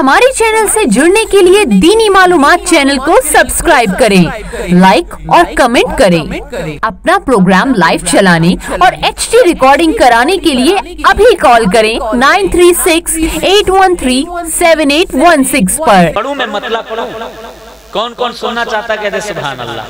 हमारे चैनल से जुड़ने के लिए दीनी मालूम चैनल को सब्सक्राइब करें लाइक और कमेंट करें। अपना प्रोग्राम लाइव चलाने और एच रिकॉर्डिंग कराने के लिए अभी कॉल करें nine three six eight one three seven eight one six पर। पढ़ूं मैं मतलब पढ़ूं? कौन कौन सुनना चाहता है? कहते सुबहान अल्लाह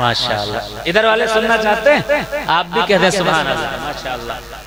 माशाल्लाह। इधर वाले सुनना चाहते हैं? आप भी कहते सुबहान अल्लाह माशाल्लाह।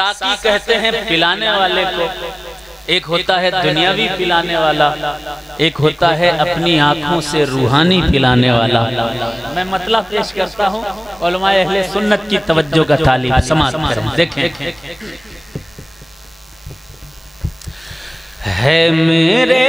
साकी कहते हैं पिलाने वाले को। एक होता है दुनियावी पिलाने वाला, एक होता है अपनी आँखों से रूहानी पिलाने वाला। मैं मतलब पेश करता हूँ सुन्नत की तवज्जो का तालीम समाज करें। देखें। है मेरे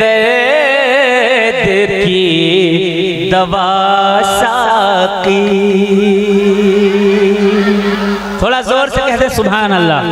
दर्द की दवा साकी। थोड़ा ज़ोर से कहते सुभान अल्लाह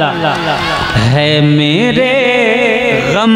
है मेरे गम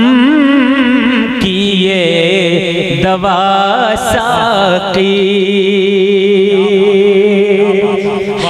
की ये दवा साकी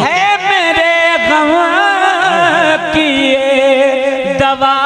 है मेरे गम की ये दवा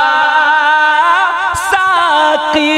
साकी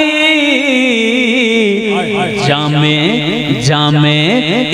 जामे जामे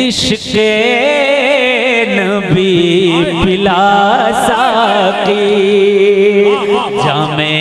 इश्क नबी पिला। साकी। जामे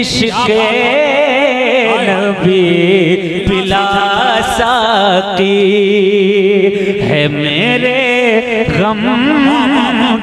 इश्क नबी पिला साकी। है मेरे गम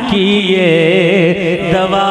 की ये दवा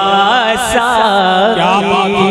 साकी।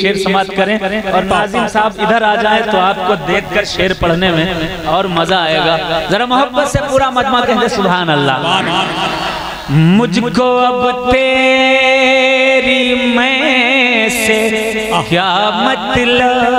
शेर समाप्त करें और नाजिम साहब इधर आ जाए तो आपको देखकर शेर पढ़ने में और मज़ा आएगा। जरा मोहब्बत से पूरा मजमा कहते सुबहान अल्लाह। मुझको अब तेरी मैं से क्या मतलब?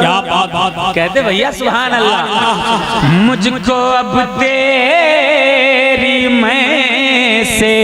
क्या बात बात बात। कहते भैया सुहान अल्लाह मुझको अब तेरी मैं से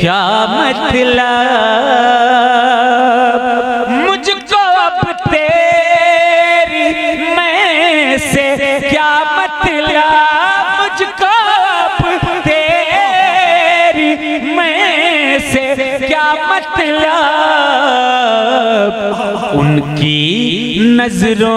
क्या मतलब? उनकी नज़रों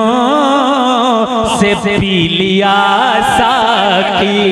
से पी लिया साकी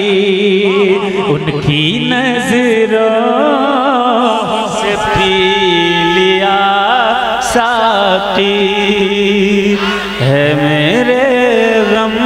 उनकी नज़रों से पी लिया साकी है मेरे गम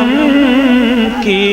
की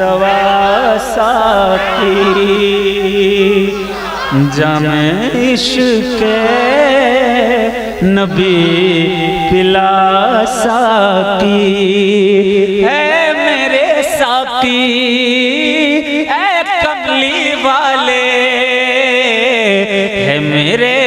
दवा साकी जामे इश्क नबी पिला साकी है मेरे साकी है कमली वाले। है मेरे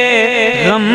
गम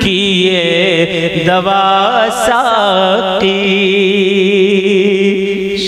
की ये दवा साकी।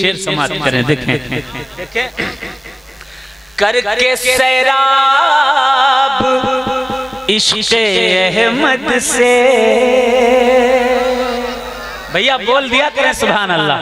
शेर समाप्त करें देखें। करके सैराब। इश्क अहमद से। भैया बोल दिया करें सुभान अल्लाह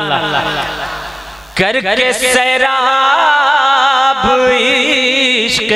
करके सैराब इश्क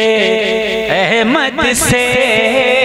अहमद से।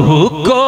रूह को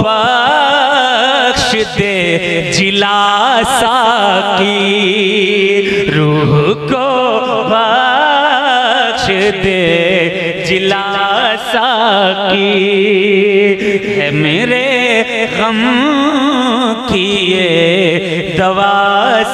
बख्श दे जिला साकी रूह को बख्श दे जिला साकी है मेरे गम की ये दवा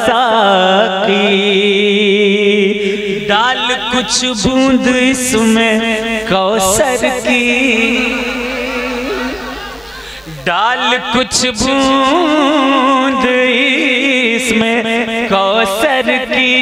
साकी डाल कुछ बूंद इसमें, कौसर की। डाल कुछ बूंद इसमें कौसर की।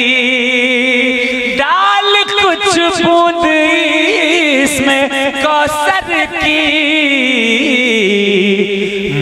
डाल कुछ बूंद इसमें कौसर की।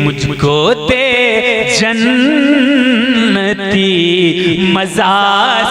मुझको दे जन्नत मज़ा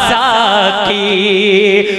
साकी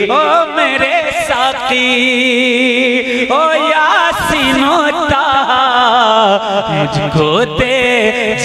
ओ मेरे साकी मुझको दे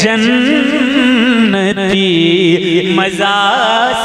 जन्नती मज़ा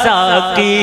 साकी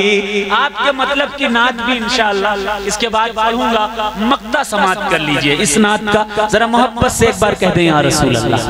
आपके मतलब की नात भी इंशाल्लाह। इसके बाद पढ़ूँगा। मक्ता समाप्त कर लीजिए इस नात का। जरा मोहब्बत से एक बार कह दें, या रसूल अल्लाह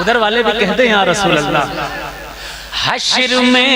उधर वाले भी कहते हैं या रसूल अल्लाह हशर में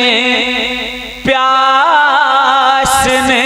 प्यास ने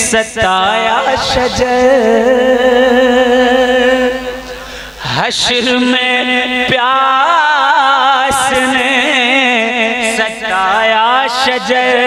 सताया शजर। हशर में प्यास ने सताया शजर।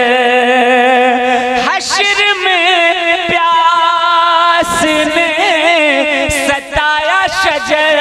हशर में प्यास ने सताया शजर।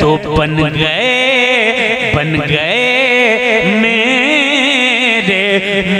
तो बन गए बन गए मेरे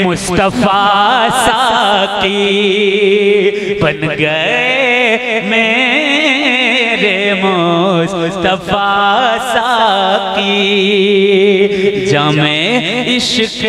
मुस्तफ़ा साकी। बन गए मेरे मुस्तफ़ा साकी। जमे इश्क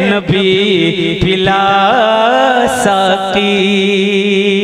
नबी पिला साकी।